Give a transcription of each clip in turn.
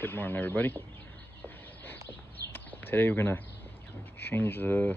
Good morning, everybody. Today we're gonna change the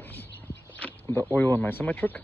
the oil in my semi truck.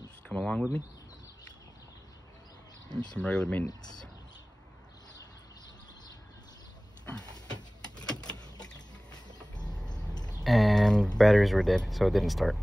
Just come along with me. And some regular maintenance. And batteries were dead, so it didn't start.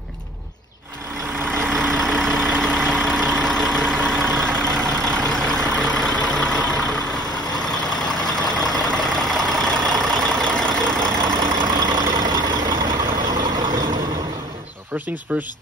So first things first,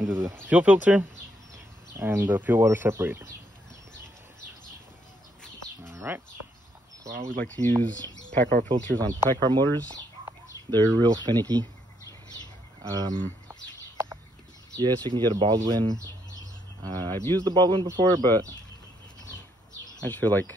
into the fuel filter and the fuel water separator. All right. So I always like to use PACCAR filters on PACCAR motors. They're real finicky. Um, yes, you can get a Baldwin. Uh, I've used the Baldwin before, but I just feel like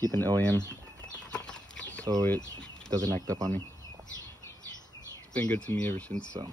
keeping OEM so it doesn't act up on me. Been good to me ever since, so.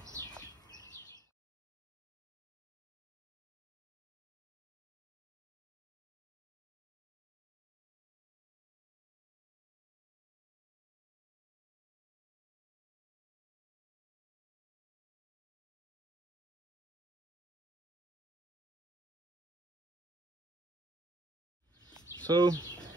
So,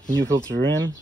new filter in.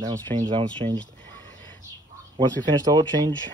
That one's changed, that one's changed. Once we finish the oil change,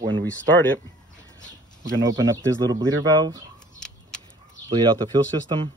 when we start it, we're gonna open up this little bleeder valve, bleed out the fuel system.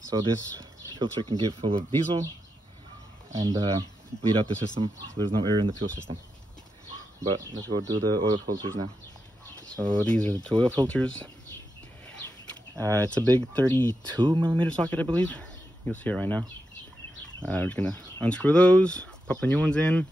So this filter can get full of diesel and uh, bleed out the system so there's no air in the fuel system. But let's go do the oil filters now. So these are the two oil filters. Uh, it's a big 32 millimeter socket, I believe. You'll see it right now. Uh, I'm just gonna unscrew those, pop the new ones in.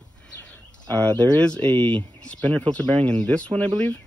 Uh, there is a spinner filter bearing in this one, I believe,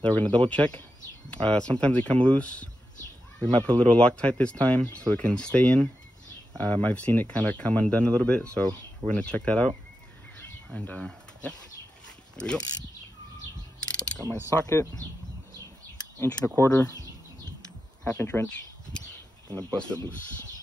that we're gonna double check. Uh, sometimes they come loose. We might put a little Loctite this time so it can stay in. Um, I've seen it kind of come undone a little bit, so we're gonna check that out. And uh, yeah, there we go. Got my socket, inch and a quarter, half inch wrench. Gonna bust it loose.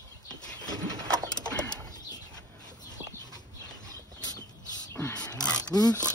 Loose.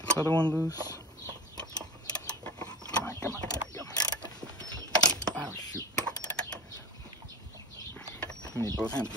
This other one loose. Come on, come on, there we go. Oh shoot. I need both hands.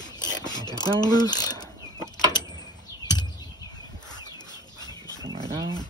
Get that one loose. Right.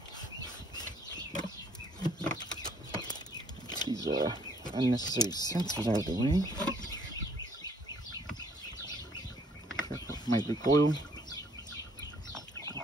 These uh, unnecessary sensors out of the way. Might leak oil.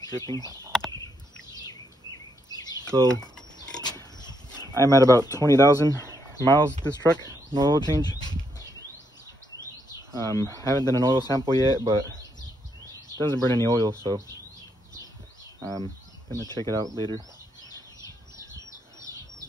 Dripping. So, I'm at about 20,000 miles this truck, no oil change. Um, haven't done an oil sample yet, but it doesn't burn any oil, so I'm gonna check it out later.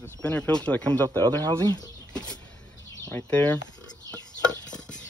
The spinner filter that comes out the other housing, right there,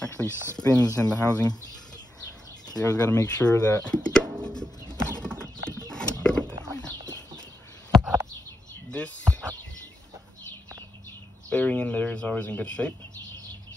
actually spins in the housing. So you always gotta make sure that this bearing in there is always in good shape.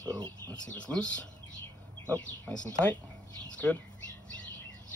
So let's see if it's loose. Oh, nice and tight. That's good.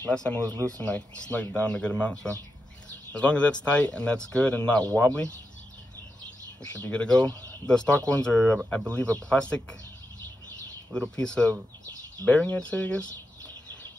Last time it was loose and I snugged it down a good amount. So as long as that's tight and that's good and not wobbly, it should be good to go. The stock ones are, I believe, a plastic little piece of bearing, I'd say, I guess.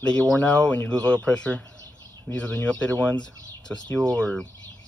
They get worn out and you lose oil pressure. These are the new updated ones. It's a steel or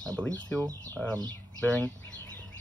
I believe steel um, bearing.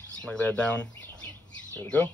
Snug that down. There we go.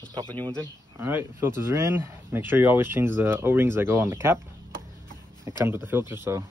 Let's pop the new ones in. All right, filters are in. Make sure you always change the O-rings that go on the cap. It comes with the filter, so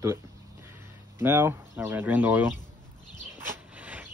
do it. Now, now we're gonna drain the oil.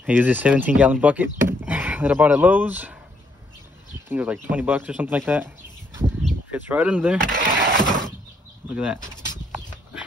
I use this 17 gallon bucket that I bought at Lowe's. I think it was like 20 bucks or something like that. Fits right under there. Look at that. I'm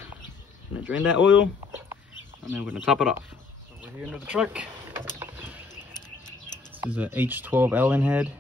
gonna drain that oil and then we're gonna top it off. So we're here under the truck. This is a H12 Allen head.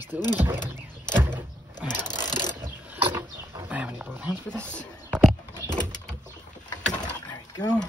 Still loose. I need both hands for this. There we go.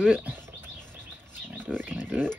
do it? Can I do it? Can I do it?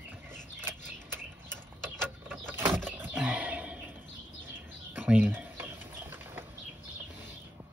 Clean.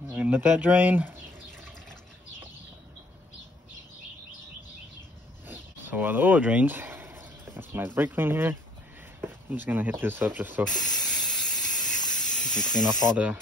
We're gonna let that drain. So while the oil drains, got some nice brake clean here. I'm just gonna hit this up just so you can clean off all the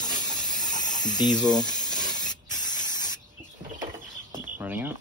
diesel running out.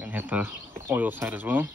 Gonna hit the oil side as well.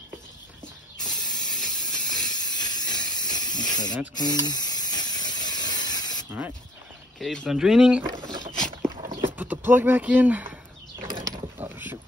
Make sure that's clean. All right, cave's done draining. Let's put the plug back in. Oh shoot.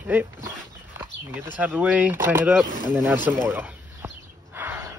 Okay, let me get this out of the way, clean it up, and then add some oil.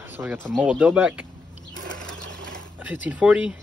So we got some Mobil Delvac, 1540,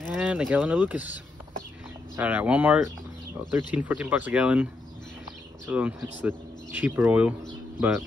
and a gallon of Lucas. Got it at Walmart, about 13, 14 bucks a gallon. So it's the cheaper oil, but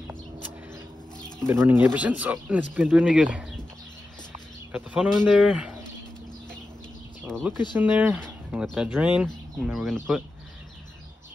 I've been running ever since, so it's been doing me good. Got the funnel in there, so Lucas in there, and let that drain, and then we're gonna put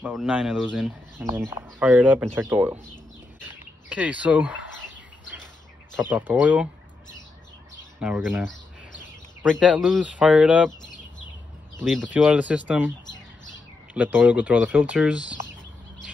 about nine of those in and then fire it up and check the oil okay so topped off the oil now we're gonna break that loose fire it up bleed the fuel out of the system let the oil go through all the filters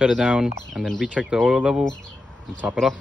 shut it down and then recheck the oil level and top it off.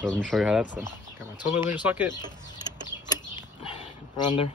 So let me show you how that's done. Got my 12 millimeter socket. On there.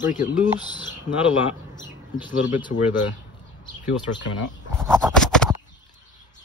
Break it loose. Not a lot. Just a little bit to where the fuel starts coming out.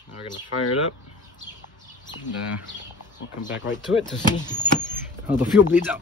Now we're gonna fire it up. And uh, we'll come back right to it to see how the fuel bleeds out.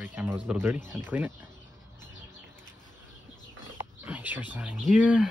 Sorry, camera was a little dirty, had to clean it. Make sure it's not in here.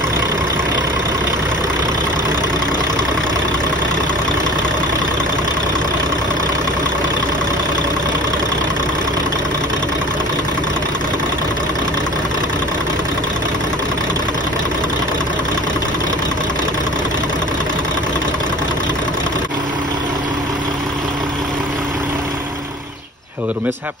Had a little mishap.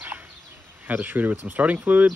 Had to shoot it with some starting fluid.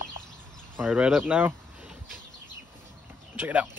Fired right up now. Check it out.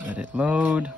Let it load.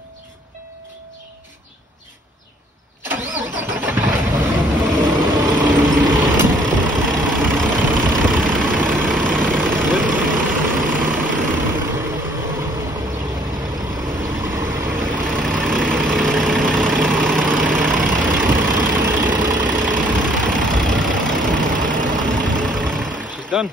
Done.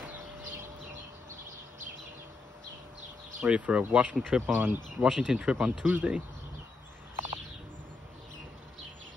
Ready for a Washington trip on Washington trip on Tuesday.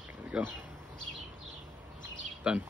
There we go. Done.